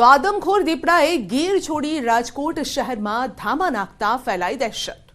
તો આદમખોર દીપડાએ ગીર છોડી રાજકોટ શહેરમાં ધામા નાખતા ફેલાઈ દહેશત.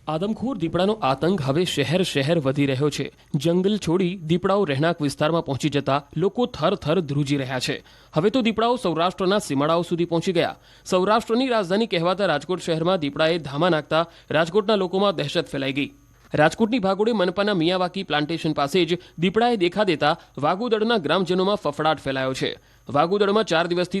આદમખોર દીપડાનો આતંક હવે શહેર શહેર વધી રહ્યો છે. જંગલ છોડી દીપડાઓ રહેણાંક વિસ્તારમાં પહોંચી જતા લોકો થર થર ધ્રુજી રહ્યા છે. હવે તો દીપડાઓ સૌરાષ્ટ્રના સીમાડાઓ સુધી પહોંચી ગયા. સૌરાષ્ટ્રની રાજધાની કહેવાતા રાજકોટ શહેરમાં દીપડાએ ધામા નાખતા રાજકોટના લોકોમાં દહેશત ફેલાઈ ગઈ. રાજકોટની ભાગોળે મનપાના મિયાવાકી પ્લાન્ટેશન પાસે જ દીપડાએ દેખા દેતા વાગુદળના ગ્રામજનોમાં ફફડાટ ફેલાયો છે. વાગુદળમાં ચાર દિવસથી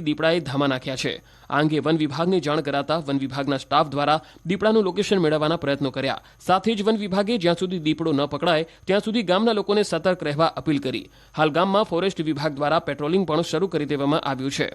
દીપડાએ ધામા નાખ્યા છે. આ અંગે વન વિભાગને જાણ કરાતા વન વિભાગના સ્ટાફ દ્વારા દીપડાનું લોકેશન મેળવવાના પ્રયત્નો કર્યા. સાથે જ વન વિભાગે જ્યાં સુધી દીપડો ન પકડાય, ત્યાં સુધી ગામના લોકોને સતર્ક રહેવા અપીલ કરી. હાલ ગામમાં ફોરેસ્ટ વિભાગ દ્વારા પેટ્રોલિંગ પણ શરૂ કરી દેવામાં આવ્યું છે.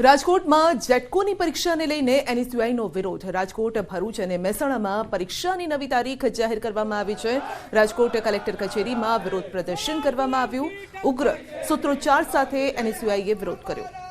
રાજકોટમાં જેટકોની પરીક્ષાને લઈને એનએસયુઆઈનો વિરોધ. રાજકોટ, ભરૂચ અને મહેસાણામાં પરીક્ષાની નવી તારીખ જાહેર કરવામાં આવી છે. રાજકોટ કલેક્ટર કચેરીમાં વિરોધ પ્રદર્શન કરવામાં આવ્યું. ઉગ્ર સૂત્રોચ્ચાર સાથે એનએસયુઆઈએ વિરોધ કર્યો.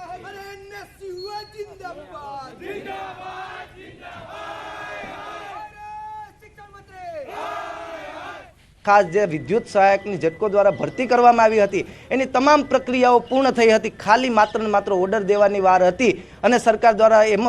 ખાસ જે વિદ્યુત સહાયકની ઝટકો દ્વારા ભરતી કરવામાં આવી હતી, એની તમામ પ્રક્રિયાઓ પૂર્ણ થઈ હતી, ખાલી માત્ર ને માત્ર ઓર્ડર દેવાની વાર હતી અને સરકાર દ્વારા એમ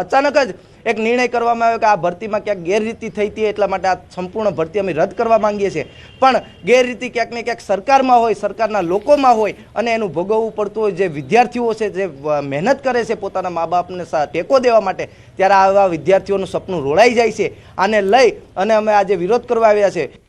અચાનક જ એક નિર્ણય કરવામાં આવ્યો કે આ ભરતીમાં ક્યાંક ગેરરીતિ થઈ હતી એટલા માટે આ સંપૂર્ણ ભરતી અમે રદ કરવા માંગીએ છીએ. પણ ગેરરીતિ ક્યાંક ને ક્યાંક સરકારમાં હોય, સરકારના લોકોમાં હોય અને એનું ભોગવવું પડતું હોય, જે વિદ્યાર્થીઓ છે, જે મહેનત કરે છે પોતાના મા બાપને ટેકો દેવા માટે, ત્યારે આવા વિદ્યાર્થીઓનું સપનું રોળાઈ જાય છે. આને લઈ અને અમે આજે વિરોધ કરવા આવ્યા છે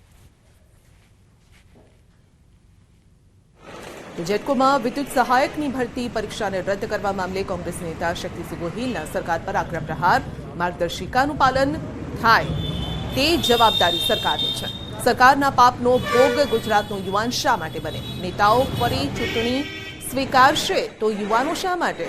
જેટકોમાં વિદ્યુત સહાયકની ભરતી, પરીક્ષાને રદ કરવા મામલે કોંગ્રેસ નેતા શક્તિસિંહ ગોહિલના સરકાર પર આગ્રહ પ્રહાર. માર્ગદર્શિકાનું પાલન થાય તે જવાબદારી સરકારની છે. સરકારના પાપનો ભોગ ગુજરાતનો યુવાન શા માટે બને? નેતાઓ ફરી ચૂંટણી સ્વીકારશે તો યુવાનો શા માટે?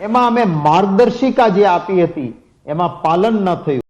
એમાં અમે માર્ગદર્શિકા જે આપી હતી, એમાં પાલન ન થયું.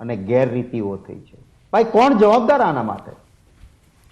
અને ગેરરીતિઓ થઈ છે. ભાઈ, કોણ જવાબદાર આના માટે?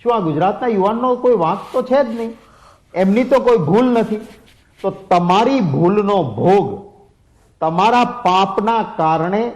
શું આ ગુજરાતના યુવાનનો કોઈ વાંક તો છે જ નહીં? એમની તો કોઈ ભૂલ નથી. તો તમારી ભૂલનો ભોગ, તમારા પાપના કારણે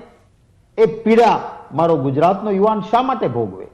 એ પીડા મારો ગુજરાતનો યુવાન શા માટે ભોગવે?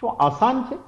શું આસાન છે?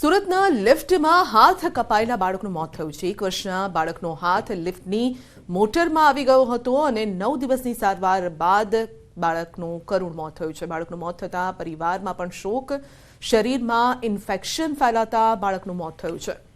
સુરતના લિફ્ટમાં હાથ કપાયેલા બાળકનું મોત થયું છે. એક વર્ષના બાળકનો હાથ લિફ્ટની મોટરમાં આવી ગયો હતો અને નવ દિવસની સારવાર બાદ બાળકનું કરુણ મોત થયું છે. બાળકનું મોત થતાં પરિવારમાં પણ શોક. શરીરમાં ઇન્ફેક્શન ફેલાતા બાળકનું મોત થયું છે.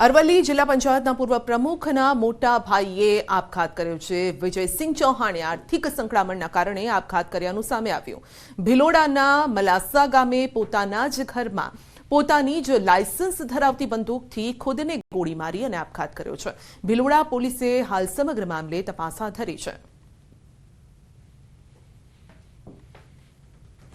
અરવલ્લી જિલ્લા પંચાયતના પૂર્વ પ્રમુખના મોટા ભાઈએ આપઘાત કર્યો છે. વિજયસિંહ ચૌહાણે આર્થિક સંકળામણના કારણે આપઘાત કર્યાનું સામે આવ્યું. ભિલોડાના મલાસા ગામે પોતાના જ ઘરમાં પોતાની જ લાયસન્સ ધરાવતી બંદૂકથી ખુદને ગોળી મારી અને આપઘાત કર્યો છે. ભિલોડા પોલીસે હાલ સમગ્ર મામલે તપાસ હાથ ધરી છે.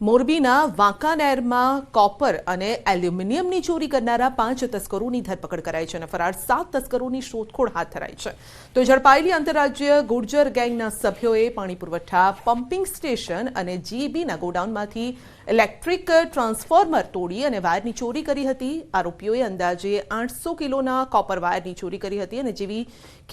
મોરબીના વાંકાનેરમાં કોપર અને એલ્યુમિનિયમની ચોરી કરનારા પાંચ તસ્કરોની ધરપકડ કરાઈ છે અને ફરાર સાત તસ્કરોની શોધખોળ હાથ ધરાઈ છે. તો ઝડપાયેલી આંતરરાજ્ય ગુર્જર ગેંગના સભ્યોએ પાણી પુરવઠા, પમ્પિંગ સ્ટેશન અને જીઈબીના ગોડાઉનમાંથી ઇલેક્ટ્રિક ટ્રાન્સફોર્મર તોડી અને વાયરની ચોરી કરી હતી. આરોપીઓએ અંદાજે આઠસો કિલોના કોપર વાયરની ચોરી કરી હતી અને જેવી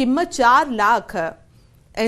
કિંમત ચાર લાખ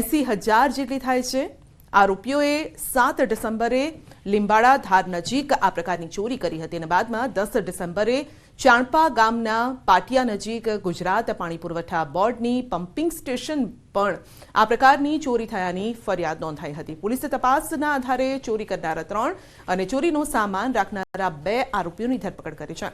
એસી હજાર જેટલી થાય છે. આરોપીઓએ સાત ડિસેમ્બરે લીંબાડા ધાર નજીક આ પ્રકારની ચોરી કરી હતી અને બાદમાં દસ ડિસેમ્બરે ચાણપા ગામના પાટિયા નજીક ગુજરાત પાણી પુરવઠા બોર્ડની પમ્પિંગ સ્ટેશન પણ આ પ્રકારની ચોરી થયાની ફરિયાદ નોંધાઈ હતી. પોલીસે તપાસના આધારે ચોરી કરનારા ત્રણ અને ચોરીનો સામાન રાખનારા બે આરોપીઓની ધરપકડ કરી છે.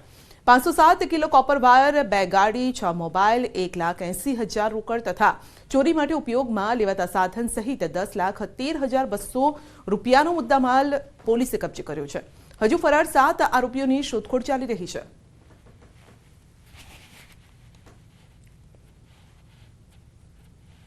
પાંચસો સાત કિલો કોપર વાયર, બે ગાડી, છ મોબાઈલ, એક લાખ એસી હજાર રોકડ તથા ચોરી માટે ઉપયોગમાં લેવાતા સાધન સહિત દસ લાખ તેર હજાર બસો રૂપિયાનો મુદ્દામાલ પોલીસે કબજે કર્યો છે. હજુ ફરાર સાત આરોપીઓની શોધખોળ ચાલી રહી છે.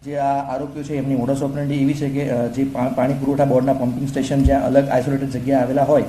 જે આ આરોપીઓ છે, એમની મોડસ ઓપરેન્ડી એવી છે કે જે પાણી પુરવઠા બોર્ડના પમ્પિંગ સ્ટેશન જ્યાં અલગ આઇસોલેટેડ જગ્યા આવેલા હોય,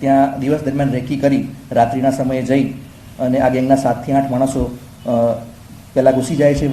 ત્યાં દિવસ દરમિયાન રેકી કરી, રાત્રિના સમયે જઈ અને આ ગેંગના સાતથી આઠ માણસો પહેલાં ઘૂસી જાય છે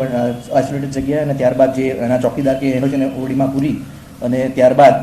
આઇસોલેટેડ જગ્યાએ અને ત્યારબાદ જે એના ચોકીદાર કે એનો છે એને ઓરડીમાં પૂરી અને ત્યારબાદ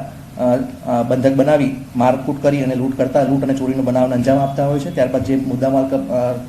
બંધક બનાવી, મારકૂટ કરી અને લૂંટ કરતા, લૂંટ અને ચોરીનો બનાવને અંજામ આપતા હોય છે. ત્યારબાદ જે મુદ્દામાલ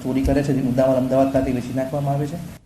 ચોરી કરે છે તે મુદ્દામાલ અમદાવાદ ખાતે વેચી નાખવામાં આવે છે.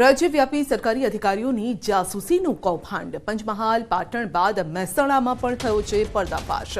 રાજ્યવ્યાપી સરકારી અધિકારીઓની જાસૂસીનું કૌભાંડ. પંચમહાલ, પાટણ બાદ મહેસાણામાં પણ થયો છે પર્દાફાશ.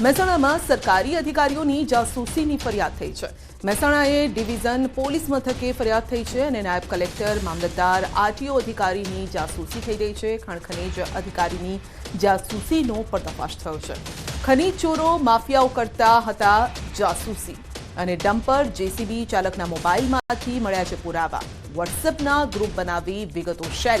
મહેસાણામાં સરકારી અધિકારીઓની જાસૂસીની ફરિયાદ થઈ છે. મહેસાણાએ ડિવિઝન પોલીસ મથકે ફરિયાદ થઈ છે અને નાયબ કલેક્ટર, મામલતદાર, આરટીઓ અધિકારીની જાસૂસી થઈ રહી છે. ખાણ ખનીજ અધિકારીની જાસૂસીનો પર્દાફાશ થયો છે. ખનીજ ચોરો માફિયાઓ કરતા હતા જાસૂસી અને ડમ્પર જેસીબી ચાલકના મોબાઈલમાંથી મળ્યા છે પુરાવા. વોટ્સએપના ગ્રુપ બનાવી વિગતો શેર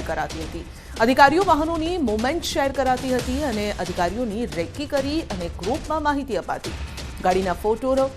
કરાતી હતી. અધિકારીઓ વાહનોની મુવમેન્ટ શેર કરાતી હતી અને અધિકારીઓની રેકી કરી અને ગ્રુપમાં માહિતી અપાતી. ગાડીના ફોટો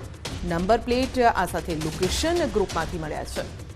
નંબર પ્લેટ આ સાથે લોકેશન ગ્રુપમાંથી મળ્યા છે.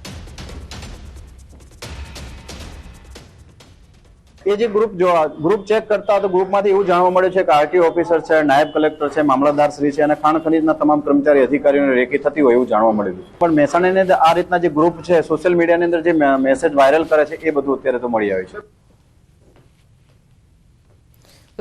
એ જે ગ્રુપ જો ગ્રુપ ચેક કરતા તો ગ્રુપમાંથી એવું જાણવા મળે છે કે આરટીઓ ઓફિસર છે, નાયબ કલેક્ટર છે, મામલતદાર શ્રી છે અને ખાણ ખનીજના તમામ કર્મચારી અધિકારીઓની રેકી થતી હોય એવું જાણવા મળેલું પણ મહેસાણાની અંદર આ રીતના જે ગ્રુપ છે સોશિયલ મીડિયાની અંદર જે મેસેજ વાયરલ કરે છે, એ બધું અત્યારે તો મળી આવે છે.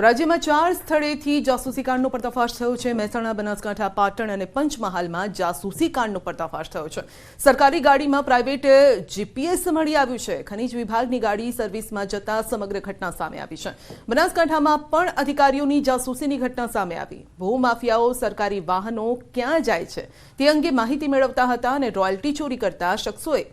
રાજ્યમાં ચાર સ્થળેથી જાસૂસી કાંડનો પર્દાફાશ થયો છે. મહેસાણા, બનાસકાંઠા, પાટણ અને પંચમહાલમાં જાસૂસી કાંડનો પર્દાફાશ થયો છે. સરકારી ગાડીમાં પ્રાઇવેટ જીપીએસ મળી આવ્યું છે. ખનીજ વિભાગની ગાડી સર્વિસમાં જતા સમગ્ર ઘટના સામે આવી છે. બનાસકાંઠામાં પણ અધિકારીઓની જાસૂસીની ઘટના સામે આવી. ભૂમાફિયાઓ સરકારી વાહનો ક્યાં જાય છે તે અંગે માહિતી મેળવતા હતા અને રોયલ્ટી ચોરી કરતા શખ્સોએ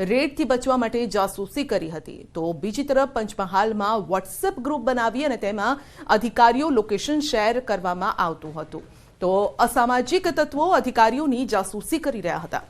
રેડથી બચવા માટે જાસૂસી કરી હતી. તો બીજી તરફ પંચમહાલમાં વોટ્સએપ ગ્રુપ બનાવી અને તેમાં અધિકારીઓ લોકેશન શેર કરવામાં આવતું હતું. તો અસામાજિક તત્વો અધિકારીઓની જાસૂસી કરી રહ્યા હતા.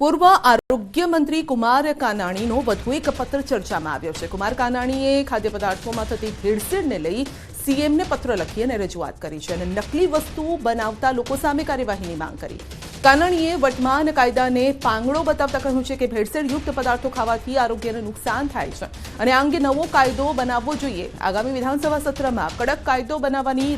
પૂર્વ આરોગ્ય મંત્રી કુમાર કાનાણીનો વધુ એક પત્ર ચર્ચામાં આવ્યો છે. કુમાર કાનાણીએ ખાદ્ય પદાર્થોમાં થતી ભેળસેળને લઈ સીએમને પત્ર લખી અને રજૂઆત કરી છે અને નકલી વસ્તુ બનાવતા લોકો સામે કાર્યવાહીની માંગ કરી. કાનાણીએ વર્તમાન કાયદાને પાંગળો બતાવતા કહ્યું છે કે ભેળસેળયુક્ત પદાર્થો ખાવાથી આરોગ્યને નુકસાન થાય છે અને આ અંગે નવો કાયદો બનાવવો જોઈએ. આગામી વિધાનસભા સત્રમાં કડક કાયદો બનાવવાની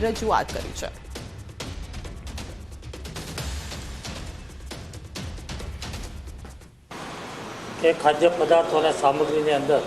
રજૂઆત કરી છે. કે ખાદ્ય પદાર્થો અને સામગ્રીની અંદર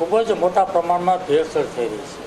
ખૂબ જ મોટા પ્રમાણમાં ભેળસેળ થઈ રહી છે.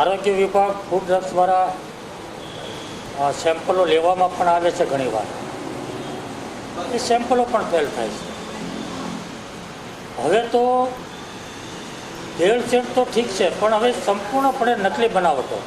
આરોગ્ય વિભાગ ફૂડ ડ્રગ્સ દ્વારા સેમ્પલો લેવામાં પણ આવે છે ઘણીવાર. એ સેમ્પલો પણ ફેલ થાય છે. હવે તો ભેળસેળ તો ઠીક છે, પણ હવે સંપૂર્ણપણે નકલી બનાવટો.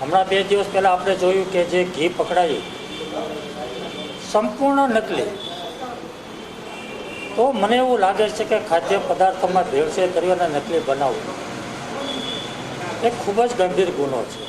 હમણાં બે દિવસ પહેલાં આપણે જોયું કે જે ઘી પકડાયું, સંપૂર્ણ નકલી. તો મને એવું લાગે છે કે ખાદ્ય પદાર્થોમાં ભેળસેળ કરી અને નકલી બનાવવું એ ખૂબ જ ગંભીર ગુનો છે.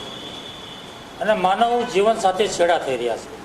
અને માનવ જીવન સાથે છેડા થઈ રહ્યા છે.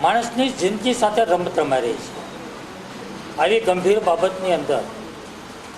માણસની જિંદગી સાથે રમત રમાઈ રહી છે. આવી ગંભીર બાબતની અંદર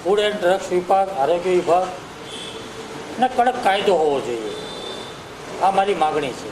ફૂડ એન્ડ ડ્રગ્સ વિભાગ, આરોગ્ય વિભાગ ને કડક કાયદો હોવો જોઈએ. આ મારી માગણી છે.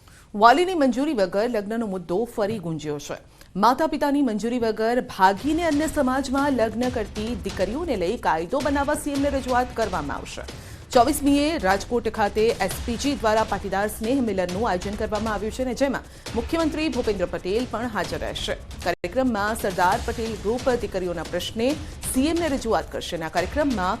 વાલીની મંજૂરી વગર લગ્નનો મુદ્દો ફરી ગુંજ્યો છે. માતા પિતાની મંજૂરી વગર ભાગીને અન્ય સમાજમાં લગ્ન કરતી દીકરીઓને લઈ કાયદો બનાવવા સીએમને રજૂઆત કરવામાં આવશે. ચોવીસમીએ રાજકોટ ખાતે એસપીજી દ્વારા પાટીદાર સ્નેહ મિલનનું આયોજન કરવામાં આવ્યું છે અને જેમાં મુખ્યમંત્રી ભૂપેન્દ્ર પટેલ પણ હાજર રહેશે. કાર્યક્રમમાં સરદાર પટેલ ગ્રુપ દીકરીઓના પ્રશ્ને સીએમને રજૂઆત કરશે અને આ કાર્યક્રમમાં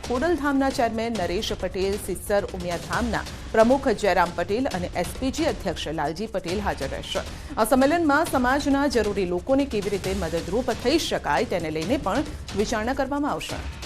કોડલધામના ચેરમેન નરેશ પટેલ, સિસ્સર ઉમિયાધામના પ્રમુખ જયરામ પટેલ અને એસપીજી અધ્યક્ષ લાલજી પટેલ હાજર રહેશે. આ સંમેલનમાં સમાજના જરૂરી લોકોને કેવી રીતે મદદરૂપ થઈ શકાય તેને લઈને પણ વિચારણા કરવામાં આવશે.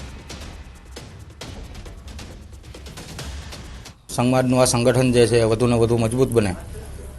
સમાજનું આ સંગઠન જે છે વધુને વધુ મજબૂત બને.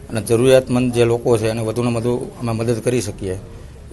અને જરૂરિયાતમંદ જે લોકો છે એને વધુને વધુ અમે મદદ કરી શકીએ.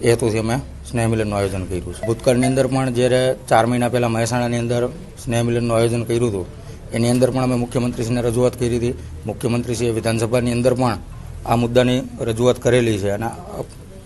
એ હેતુથી અમે સ્નેહ મિલનનું આયોજન કર્યું છે. ભૂતકાળની અંદર પણ જ્યારે ચાર મહિના પહેલાં મહેસાણાની અંદર સ્નેહ મિલનનું આયોજન કર્યું હતું, એની અંદર પણ અમે મુખ્યમંત્રીશ્રીને રજૂઆત કરી હતી. મુખ્યમંત્રીશ્રીએ વિધાનસભાની અંદર પણ આ મુદ્દાની રજૂઆત કરેલી છે. અને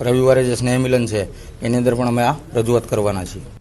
રવિવારે જે સ્નેહ મિલન છે, એની અંદર પણ અમે આ રજૂઆત કરવાના છીએ.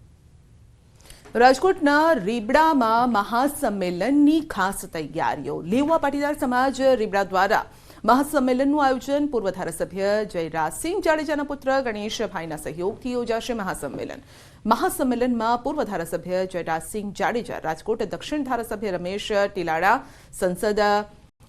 રાજકોટના રીબડામાં મહાસંમેલનની ખાસ તૈયારીઓ. લેવા પાટીદાર સમાજ રીબડા દ્વારા મહાસંમેલનનું આયોજન. પૂર્વ ધારાસભ્ય જયરાજસિંહ જાડેજાના પુત્ર ગણેશભાઈના સહયોગથી યોજાશે મહાસંમેલન. મહાસંમેલનમાં પૂર્વ ધારાસભ્ય જયરાજસિંહ જાડેજા, રાજકોટ દક્ષિણ ધારાસભ્ય રમેશ ટીલાડા, સંસદ,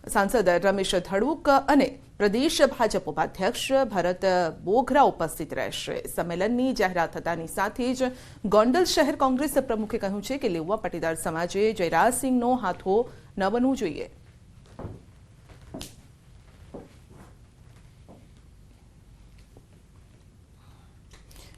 સાંસદ રમેશ ધડુક અને પ્રદેશ ભાજપ ઉપાધ્યક્ષ ભરત બોઘરા ઉપસ્થિત રહેશે. સંમેલનની જાહેરાત થતાની સાથે જ ગોંડલ શહેર કોંગ્રેસ પ્રમુખે કહ્યું છે કે લેઉવા પાટીદાર સમાજે જયરાજસિંહનો હાથો ન બનવું જોઈએ.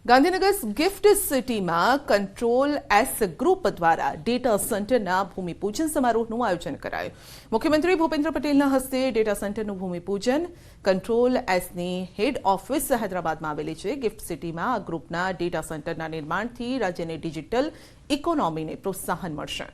ગાંધીનગર ગિફ્ટ સિટીમાં કંટ્રોલ એસ ગ્રુપ દ્વારા ડેટા સેન્ટરના ભૂમિપૂજન સમારોહનું આયોજન કરાયું. મુખ્યમંત્રી ભૂપેન્દ્ર પટેલના હસ્તે ડેટા સેન્ટરનું ભૂમિપૂજન કંટ્રોલ એસની હેડ ઓફિસ હૈદરાબાદમાં આવેલી છે. ગિફ્ટ સિટીમાં આ ગ્રુપના ડેટા સેન્ટરના નિર્માણથી રાજ્યની ડિજિટલ ઇકોનોમીને પ્રોત્સાહન મળશે.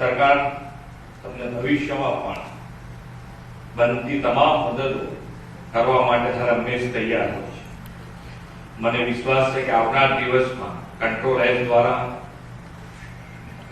સરકાર તમને ભવિષ્યમાં પણ બનતી તમામ મદદો કરવા માટે સર હંમેશ તૈયાર હોય છે. મને વિશ્વાસ છે કે આવનાર દિવસમાં કંટ્રોલ એપ દ્વારા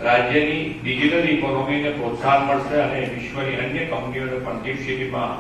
રાજ્યની ડિજિટલ ઇકોનોમીને પ્રોત્સાહન મળશે અને વિશ્વની અન્ય કંપનીઓને પણ ગિફ્ટ સિટીમાં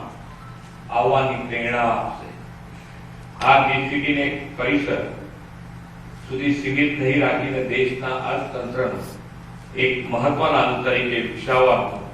આવવાની પ્રેરણા આપશે. આ ગિફ્ટ સિટીને એક પરિસર સુધી સીમિત નહીં રાખીને દેશના અર્થતંત્રનું એક મહત્વના તરીકે વિકસાવવાનું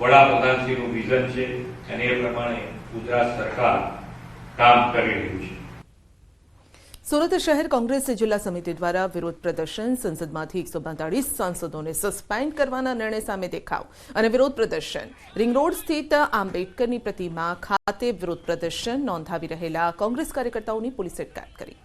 વડાપ્રધાનશ્રીનું વિઝન છે અને એ પ્રમાણે ગુજરાત સરકાર કામ કરી રહ્યું છે. સુરત શહેર કોંગ્રેસ જિલ્લા સમિતિ દ્વારા વિરોધ પ્રદર્શન સંસદમાંથી એકસો બેતાળીસ સાંસદોને સસ્પેન્ડ કરવાના નિર્ણય સામે દેખાવ અને વિરોધ પ્રદર્શન. રિંગ રોડ સ્થિત આંબેડકરની પ્રતિમા ખાતે વિરોધ પ્રદર્શન નોંધાવી રહેલા કોંગ્રેસ કાર્યકર્તાઓની પોલીસે અટકાયત કરી.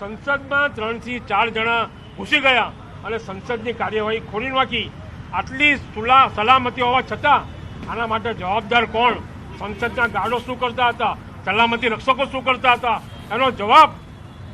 સંસદમાં ત્રણથી ચાર જણા ઘૂસી ગયા અને સંસદની કાર્યવાહી ખોલી નાખી. આટલી સુલા સલામતી હોવા છતાં આના માટે જવાબદાર કોણ? સંસદના ગાર્ડો શું કરતા હતા? સલામતી રક્ષકો શું કરતા હતા? એનો જવાબ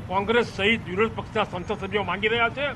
કોંગ્રેસ સહિત વિરોધ પક્ષના સંસદ સભ્યો માંગી રહ્યા છે.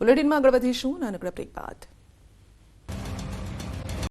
બુલેટિનમાં આગળ વધીશું નાનકડા બ્રેક બાદ.